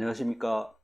안녕하십니까.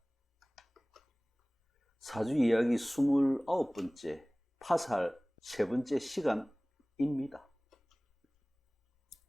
사주 이야기 29번째 파살 세 번째 시간입니다.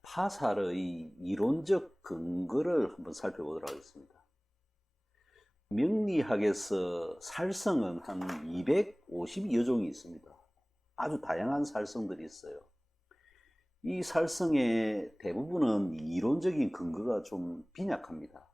파살의 이론적 근거를 한번 살펴보도록 하겠습니다. 명리학에서 살성은 한 250여 종이 있습니다. 아주 다양한 살성들이 있어요. 이 살성의 대부분은 이론적인 근거가 좀 빈약합니다.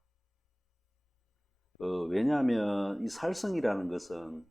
어, 왜냐하면 이 살성이라는 것은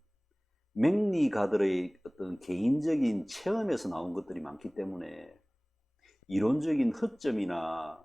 맹리가들의 어떤 개인적인 체험에서 나온 것들이 많기 때문에 이론적인 허점이나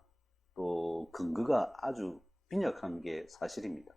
또 근거가 아주 빈약한 게 사실입니다.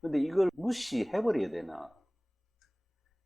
근데 이걸 무시해버려야 되나?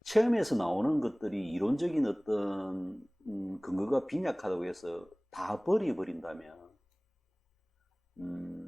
체험에서 나오는 것들이 이론적인 어떤 음, 근거가 빈약하다고 해서 다 버려버린다면 음,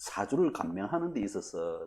사주를 감명하는 데 있어서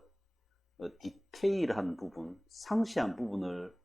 어, 디테일한 부분, 상시한 부분을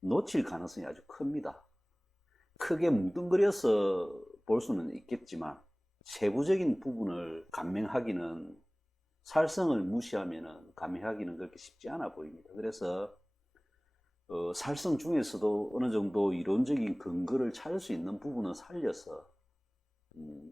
놓칠 가능성이 아주 큽니다. 크게 뭉뚱그려서 볼 수는 있겠지만 세부적인 부분을 감명하기는 살성을 무시하면 감명하기는 그렇게 쉽지 않아 보입니다. 그래서 어, 살성 중에서도 어느 정도 이론적인 근거를 찾을 수 있는 부분은 살려서 음,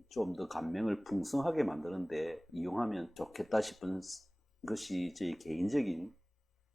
좀 더 감명을 풍성하게 만드는데 이용하면 좋겠다 싶은 것이 제 개인적인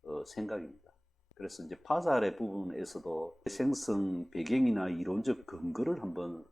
어, 생각입니다. 그래서 이제 파살의 부분에서도 생성 배경이나 이론적 근거를 한번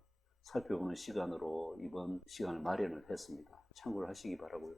살펴보는 시간으로 이번 시간을 마련을 했습니다. 참고를 하시기 바라고요.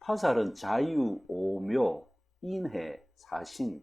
파살은 자유, 오묘, 인해, 사신,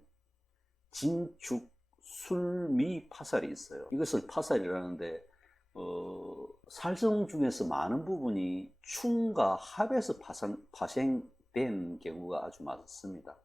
진축, 술미 파살이 있어요. 이것을 파살이라는데 어, 살성 중에서 많은 부분이 충과 합에서 파생, 파생 된 경우가 아주 많습니다.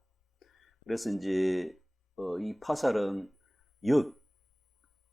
그래서 이제 어, 이 파살은 역,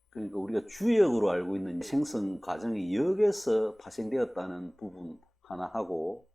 그러니까 우리가 주역으로 알고 있는 생성 과정이 역에서 파생되었다는 부분 하나 하고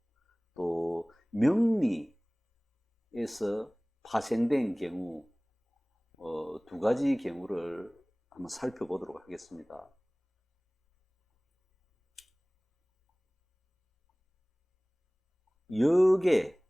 또 명리에서 파생된 경우 어, 두 가지 경우를 한번 살펴보도록 하겠습니다. 역의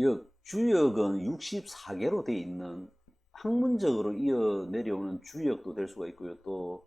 역 주역은 64개로 되어 있는 학문적으로 이어 내려오는 주역도 될 수가 있고요. 또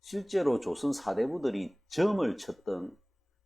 실제로 조선 사대부들이 점을 쳤던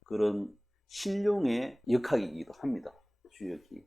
그런 신룡의 역학이기도 합니다. 주역이.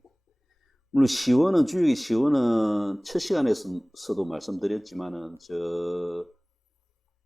물론 시원은 주역의 시원은 첫 시간에서도 말씀드렸지만은 저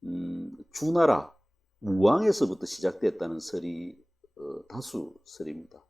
음, 주나라 무왕에서부터 시작됐다는 설이 어, 다수 설입니다.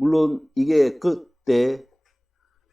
물론 이게 그때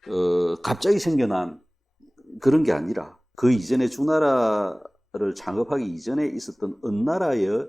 어, 갑자기 생겨난 그런 게 아니라 그 이전에 주나라를 창업하기 이전에 있었던 은나라의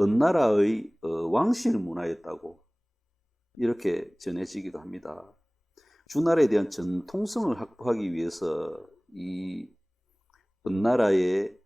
은나라의 어, 왕실 문화였다고 이렇게 전해지기도 합니다. 주나라에 대한 전통성을 확보하기 위해서 이 은나라의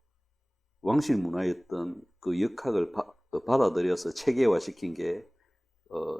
왕실 문화였던 그 역학을 바, 받아들여서 체계화시킨 게이 어,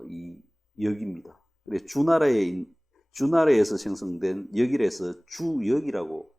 역입니다. 그래 주나라에 주나라에서 생성된 역이라서 주역이라고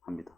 합니다.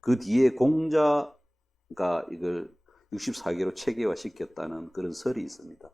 그 뒤에 공자가 이걸 64개로 체계화 시켰다는 그런 설이 있습니다.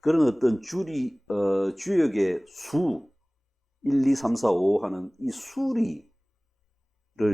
그런 어떤 주리, 어, 주역의 수, 1, 2, 3, 4, 5 하는 이 수리를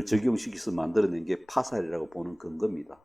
적용시켜서 만들어낸 게 파살이라고 보는 근거입니다.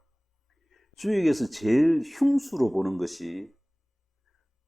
주역에서 제일 흉수로 보는 것이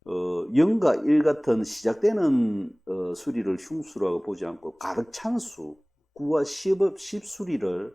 어, 0과 1 같은 시작되는 어, 수리를 흉수라고 보지 않고 가득 찬 수, 9와 10, 10 수리를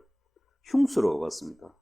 흉수라고 봤습니다.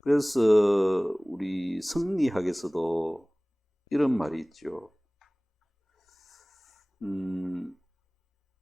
그래서 우리 성리학에서도 이런 말이 있죠. 음,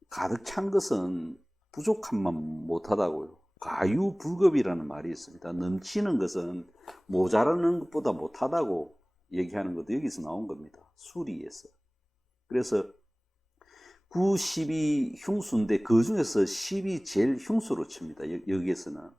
가득 찬 것은 부족함만 못하다고요. 가유불급이라는 말이 있습니다. 넘치는 것은 모자라는 것보다 못하다고 얘기하는 것도 여기서 나온 겁니다. 수리에서. 그래서 9, 10이 흉수인데 그 중에서 10이 제일 흉수로 칩니다. 여기에서는.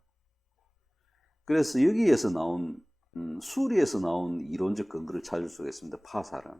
그래서 여기에서 나온 음, 수리에서 나온 이론적 근거를 찾을 수가 있습니다. 파살은.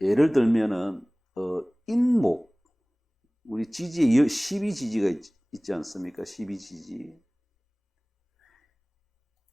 예를 들면은 어, 인목 우리 지지에 12지지가 있, 있지 않습니까? 12지지.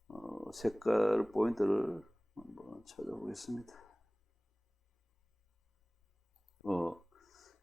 어, 색깔 포인트를 한번 찾아보겠습니다.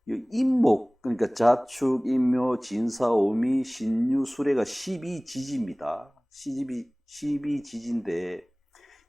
이 임목, 그러니까 자축, 임묘, 진사, 오미, 신유, 수레가 12지지입니다. 12, 12지지인데,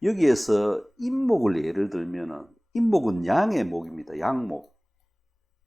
여기에서 임목을 예를 들면은, 임목은 양의 목입니다. 양목.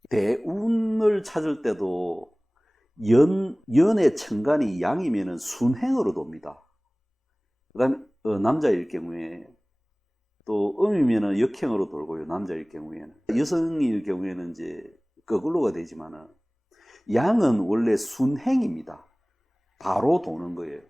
대운을 찾을 때도 연, 연의 천간이 양이면은 순행으로 돕니다. 그 다음에, 어, 남자일 경우에, 또 음이면은 역행으로 돌고요. 남자일 경우에는. 여성일 경우에는 이제 거꾸로가 되지만은 양은 원래 순행입니다. 바로 도는 거예요.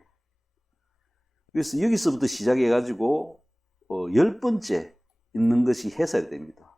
그래서 여기서부터 시작해 가지고 어, 열 번째 있는 것이 해설이 됩니다.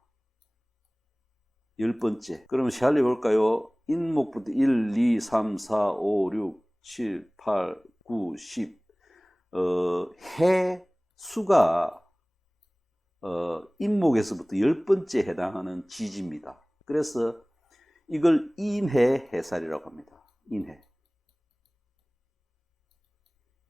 열 번째. 그러면 시할리 볼까요? 인목부터 1, 2, 3, 4, 5, 6, 7, 8, 9, 10. 어, 해 수가 어, 인목에서부터 열 번째 해당하는 지지입니다. 그래서 이걸 인해 해살이라고 합니다. 인해.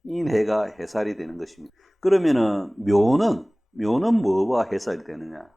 인해가 해살이 되는 것입니다. 그러면은 묘는 묘는 뭐와 해살이 되느냐?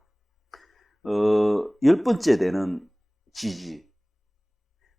어, 열 번째 되는 지지.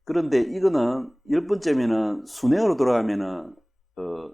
그런데 이거는 열 번째면은 순행으로 돌아가면은 어,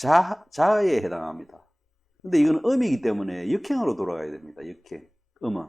자 자에 해당합니다. 근데 이건 음이기 때문에 역행으로 돌아가야 됩니다. 역행. 음은.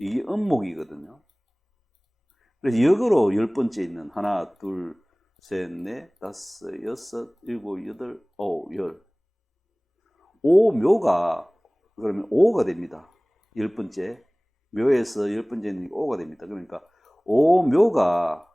이게 음목이거든요. 그래서 역으로 열 번째 있는 하나, 둘, 셋, 넷, 다섯, 여섯, 일곱, 여덟, 아홉, 열. 오 묘가 그러면 오가 됩니다. 열 번째. 묘에서 열 번째는 오가 됩니다. 그러니까 오 묘가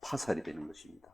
파살이 되는 것입니다.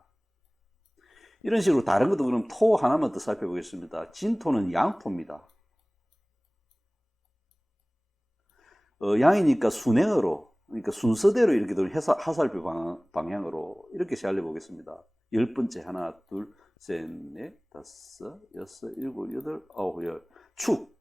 이런 식으로 다른 것도 그럼 토 하나만 더 살펴보겠습니다. 진토는 양토입니다. 어, 양이니까 순행으로, 그러니까 순서대로 이렇게 해서 하살표 방, 방향 으로 이렇게 시알려 보겠습니다. 열 번째 하나, 둘, 셋, 넷, 다섯, 여섯, 일곱, 여덟, 아홉, 열. 축.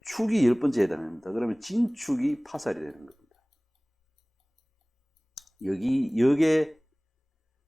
축이 열 번째 해당합니다. 그러면 진축이 파살이 되는 겁니다. 여기, 여기에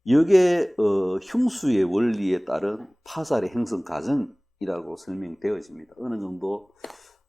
여기에 어, 흉수의 원리에 따른 파살의 행성 과정이라고 설명되어집니다. 어느 정도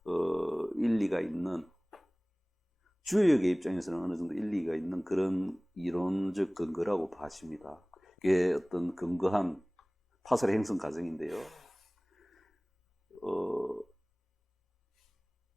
어, 일리가 있는 주역의 입장에서는 어느 정도 일리가 있는 그런 이론적 근거라고 봐집니다. 이게 어떤 근거한 파살의 행성 과정인데요. 어,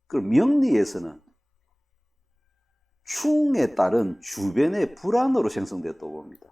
그 명리에서는 충에 따른 주변의 불안으로 생성되었다고 봅니다.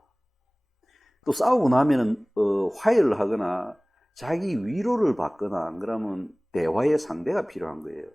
또 싸우고 나면은 어, 화해를 하거나 자기 위로를 받거나 안 그러면 대화의 상대가 필요한 거예요.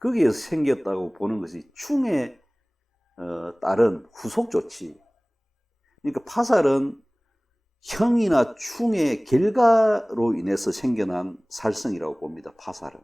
거기에서 생겼다고 보는 것이 충에 어, 따른 후속 조치. 그러니까 파살은 형이나 충의 결과로 인해서 생겨난 살성이라고 봅니다. 파살은.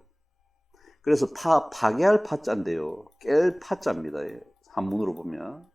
그래서 파 파괴할 파자인데요. 깰 파자입니다. 한문으로 보면.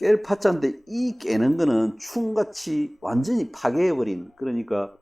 깰 파자인데 이 깨는 거는 충같이 완전히 파괴해버린 그러니까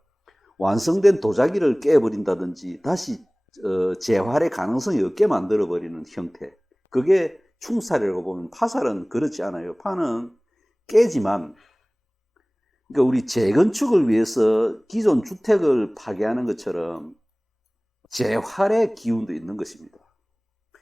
완성된 도자기를 깨버린다든지 다시 어, 재활의 가능성이 없게 만들어버리는 형태. 그게 충살이라고 보면 파살은 그렇지 않아요. 파는 깨지만 그러니까 우리 재건축을 위해서 기존 주택을 파괴하는 것처럼 재활의 기운도 있는 것입니다.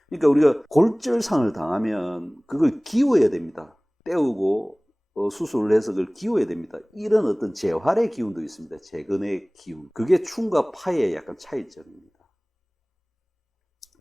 그러니까 우리가 골절상을 당하면 그걸 기워야 됩니다 떼우고 어, 수술을 해서 그걸 기워야 됩니다. 이런 어떤 재활의 기운도 있습니다. 재건의 기운. 그게 충과 파의 약간 차이점입니다.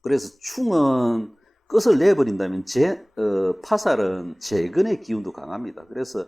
그래서 충은 끝을 내버린다면 재, 어, 파살은 재건의 기운도 강합니다. 그래서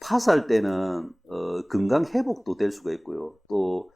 파살 때는 어, 건강 회복도 될 수가 있고요. 또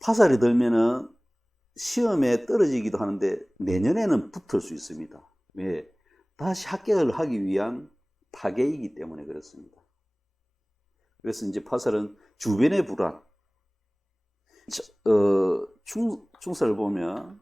파살이 들면은 시험에 떨어지기도 하는데 내년에는 붙을 수 있습니다. 왜? 다시 합격을 하기 위한 파괴이기 때문에 그렇습니다. 그래서 이제 파살은 주변의 불안, 어, 충, 충사를 보면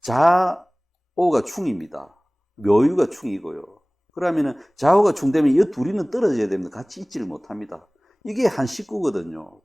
자오가 충입니다. 묘유가 충이고요. 그러면은 자오가 충되면 이 둘이는 떨어져야 됩니다. 같이 있지를 못합니다. 이게 한 식구거든요.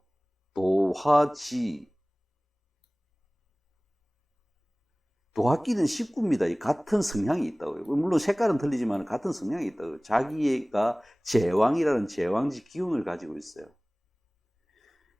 도화지, 도학기는 식구입니다. 같은 성향이 있다고요. 물론 색깔은 틀리지만 같은 성향이 있다고요. 자기가 제왕이라는 제왕지 기운을 가지고 있어요.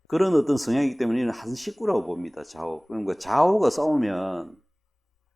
그런 어떤 성향이기 때문에 한 식구라고 봅니다. 좌우. 그러니까 좌우가 싸우면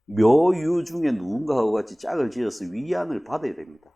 묘유 중에 누군가하고 같이 짝을 지어서 위안을 받아야 됩니다.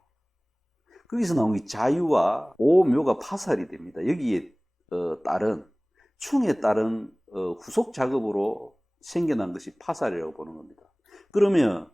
거기서 나온 게 자유와 오묘가 파살이 됩니다. 여기에 어, 따른 충에 따른 어, 후속 작업으로 생겨난 것이 파살이라고 보는 겁니다. 그러면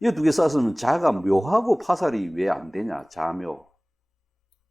이 두개 싸서는 자가 묘하고 파살이 왜 안 되냐? 자묘.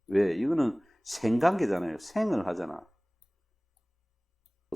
왜? 이거는 생관계잖아요. 생을 하잖아.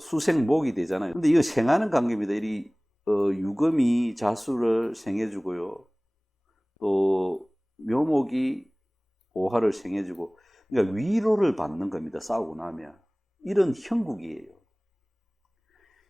수생목이 되잖아요. 근데 이거 생하는 관계입니다. 이 어, 유금이 자수를 생해주고요. 또 묘목이 오화를 생해주고 그러니까 위로를 받는 겁니다. 싸우고 나면 이런 형국이에요.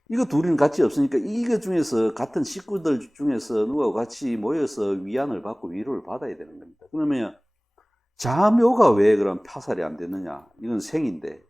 이거 둘이는 같이 없으니까 이거 중에서 같은 식구들 중에서 누가 같이 모여서 위안을 받고 위로를 받아야 되는 겁니다. 그러면 자묘가 왜 그럼 파살이 안 되느냐? 이건 생인데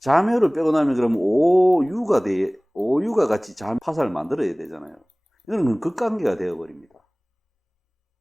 자묘를 빼고 나면 그럼 오유가 돼 오유가 같이 자 파살을 만들어야 되잖아요. 이거는 극관계가 되어 버립니다.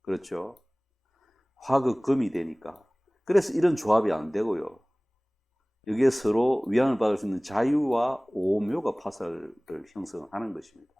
그렇죠? 화극금이 되니까. 그래서 이런 조합이 안 되고요. 여기에 서로 위안을 받을 수 있는 자유와 오묘가 파살을 형성하는 것입니다.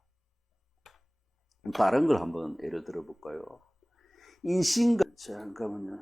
다른 걸 한번 예를 들어 볼까요? 인신과, 잠깐만요.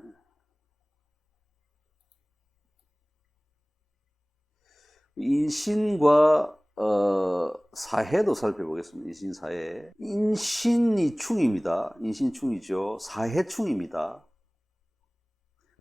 인신과 어, 사해도 살펴보겠습니다. 인신 사해. 인신이 충입니다. 인신 충이죠. 사해 충입니다.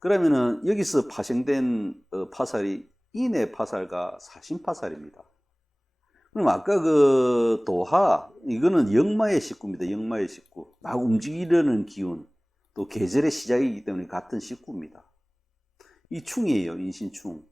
그러면은 여기서 파생된 어, 파살이 인의 파살과 사신 파살입니다. 그럼 아까 그 도하 이거는 역마의 식구입니다. 역마의 식구. 막 움직이려는 기운 또 계절의 시작이기 때문에 같은 식구입니다. 이 충이에요. 인신충.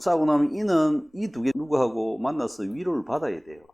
싸우고 나면 이는 이 두 개 누구하고 만나서 위로를 받아야 돼요.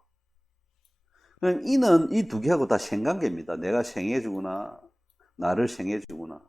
그럼 이는 이 두 개하고 다 생관계입니다. 내가 생해주거나 나를 생해주거나.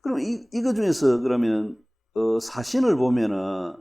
그럼 이, 이거 중에서 그러면 어, 사신을 보면은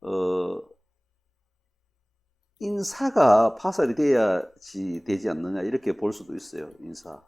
어, 인사가 파살이 돼야지 되지 않느냐 이렇게 볼 수도 있어요. 인사.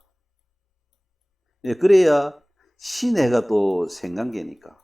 예, 그래야 신해가 또 생관계니까.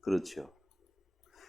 그렇죠.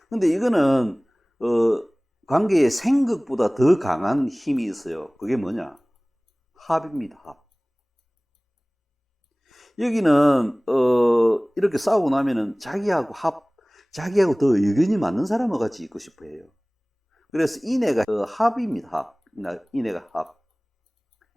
근데 이거는, 어, 관계의 생극보다 더 강한 힘이 있어요. 그게 뭐냐? 합입니다, 합. 여기는, 어, 이렇게 싸우고 나면은 자기하고 합, 자기하고 더 의견이 맞는 사람과 같이 있고 싶어 해요. 그래서 이내가 어, 합입니다, 합. 이내가 합.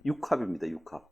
육합입니다, 육합.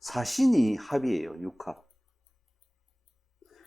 사신이 합이에요, 육합.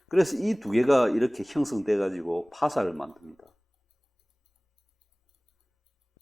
그래서 이 두 개가 이렇게 형성돼 가지고 파살을 만듭니다.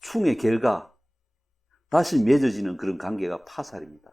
충의 결과, 다시 맺어지는 그런 관계가 파살입니다.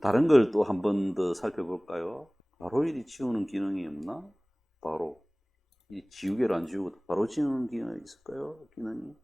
다른 걸 또 한 번 더 살펴볼까요? 바로 일이 지우는 기능이 없나? 바로. 이 지우개를 안 지우고 바로 지우는 기능이 있을까요? 기능이?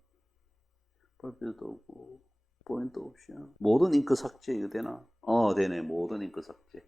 발표도 없고. 포인트 옵션. 모든 잉크 삭제 이거 되나? 어, 되네. 모든 잉크 삭제.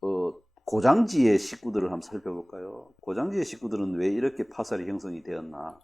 어, 고장지의 식구들을 한번 살펴볼까요? 고장지의 식구들은 왜 이렇게 파살이 형성이 되었나?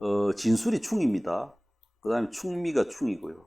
어, 진술이 충입니다. 그 다음에 충미가 충이고요.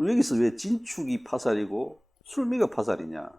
여기서 왜 진축이 파살이고 술미가 파살이냐?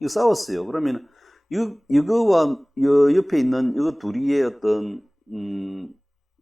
이거 싸웠어요. 그러면 이, 이거와 옆에 있는 이거 둘이의 어떤 음,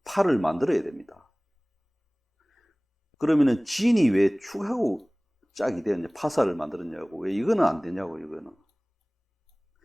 팔을 만들어야 됩니다. 그러면은 진이 왜 축하고 짝이 되었냐, 파사를 만들었냐고, 왜 이거는 안 되냐고, 이거는.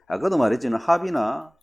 아까도 말했지만 합이나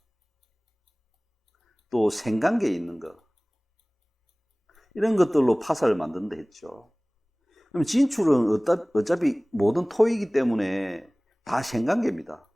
또 생관계에 있는 거. 이런 것들로 파사를 만든다 했죠. 그럼 진출은 어차피 모든 토이기 때문에 다 생관계입니다.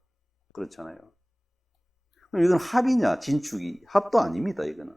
그렇잖아요. 그럼 이건 합이냐, 진축이? 합도 아닙니다, 이거는.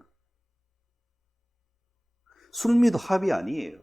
술미도 합이 아니에요.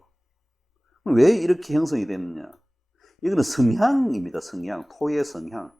왜 이렇게 형성이 됐느냐? 이거는 성향입니다. 성향. 토의 성향.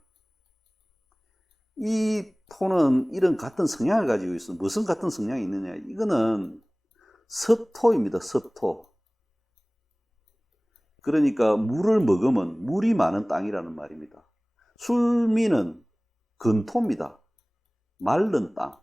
이 토는 이런 같은 성향을 가지고 있어. 무슨 같은 성향이 있느냐? 이거는 서토입니다. 서토. 그러니까 물을 먹으면 물이 많은 땅이라는 말입니다. 술미는 근토입니다. 마른 땅.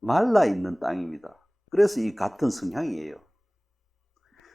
말라 있는 땅입니다. 그래서 이 같은 성향이에요.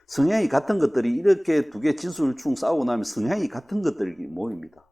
성향이 같은 것들이 이렇게 두 개 진술충 싸우고 나면 성향이 같은 것들이 모입니다.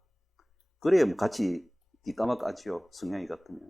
그래야 뭐 같이 뒷담화 까지요. 성향이 같으면.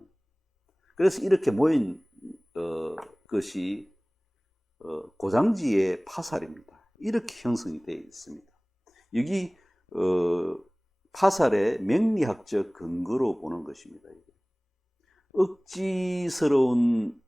그래서 이렇게 모인 어, 것이 어, 고장지의 파살입니다. 이렇게 형성이 되어 있습니다. 여기 어, 파살의 명리학적 근거로 보는 것입니다. 억지스러운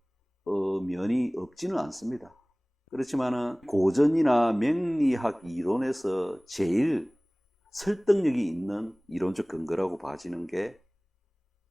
어, 면이 없지는 않습니다. 그렇지만은 고전이나 명리학 이론에서 제일 설득력이 있는 이론적 근거라고 봐지는 게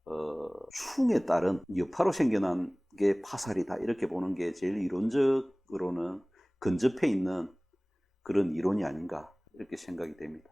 어, 충에 따른 여파로 생겨난 게 파살이다 이렇게 보는 게 제일 이론적으로는 근접해 있는 그런 이론이 아닌가 이렇게 생각이 됩니다.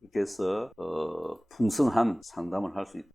이렇게 해서 어, 풍성한 상담을 할 수 있.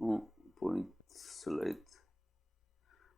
어, 포인트 슬라이드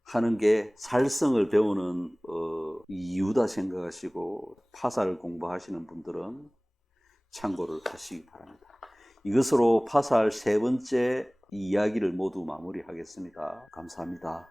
하는 게 살성을 배우는 어, 이유다 생각하시고 파살 공부하시는 분들은 참고를 하시기 바랍니다. 이것으로 파살 세 번째 이야기를 모두 마무리하겠습니다. 감사합니다.